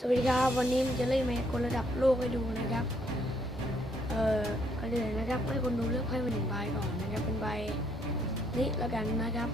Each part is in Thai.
สวัสดีครับวันนี้มันจะเล่นแมกลระดับโลกให้ดูนะครับ เอ่อก่อนอื่นนะครับให้คนดูเลือกไพ่มาหนึ่งใบก่อนนะครับเป็นใบนี้แล้วกันนะครับ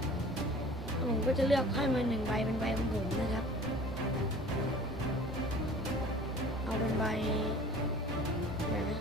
ผมก็จะเลือกไพ่มาหนึ่งใบเป็นใบของผมนะครับ เอาเป็นใบไหนนะ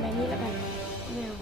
ใบนี้แล้วกันไม่เอา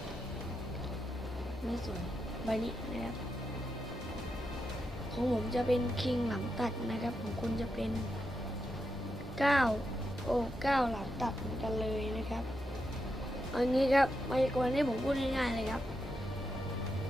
ไม่สวยใบนี้นะครับ ของผมจะเป็นคิงหลังตัดนะครับ ของคุณจะเป็น9โอ้9หลังตัดเหมือนกันเลยนะครับเอางี้ครับไมายากลนี่ผมพูดง่ายๆเลยครับ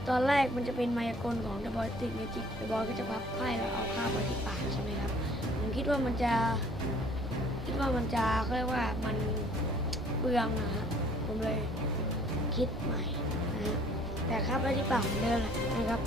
ตอนแรกมันจะเป็นไมายากลของ The Boy Stick Magic The Boy ก็จะพับไพ่แล้วเอาข้าวไว้ที่ปากใช่ไหมครับผมคิดว่ามันจะ คิดว่ามันจะเรียกว่ามันเปลืองนะฮะผมเลยคิดใหม่นะฮะ แต่ครับไว้ที่ปากเหมือนเดิมแหละนะครับ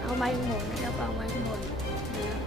เอาไม้ข้างบนนะครับวางไว้ข้างบนนะครับ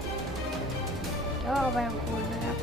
แล้วเอาไปของคุณนะครับ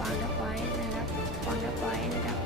วางทับไว้นะครับวางทับไว้นะครับ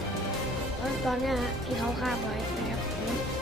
แล้วตอนนี้ฮะที่เขาคาบไว้นะครับ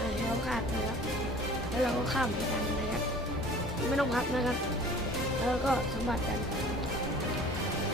อ่าที่เขาคาบนะครับแล้วเราก็ข้ามเหมือนกันนะครับ ไม่ต้องพับนะครับ แล้วก็สมผัสกัน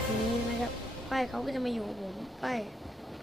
ทีนี้นะครับป้ายเขาก็จะมาอยู่ผมป้าย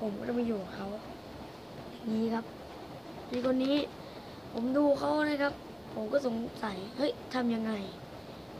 ผมก็จะมาอยู่เขาอย่างนี้ครับ มีคนนี้ ผมดูเขานะครับ ผมก็สงสัย เฮ้ยทำยังไง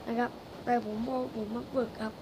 นะครับ แต่ผมพอผมมาฝึกครับ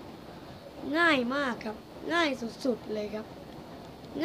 ง่ายมากครับ ง่ายสุดๆเลยครับ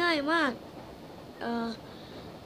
ง่ายมากเอ่อ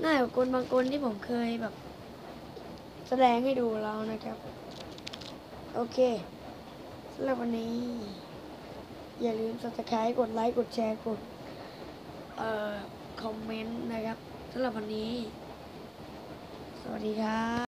ง่ายกว่าคนบางคนที่ผมเคยแบบ แสดงให้ดูแล้วนะครับ โอเคสำหรับวันนี้ อย่าลืม subscribe กดไลค์กดแชร์กดเอ่อคอมเมนต์นะครับสำหรับวันนี้ วัสดีครับ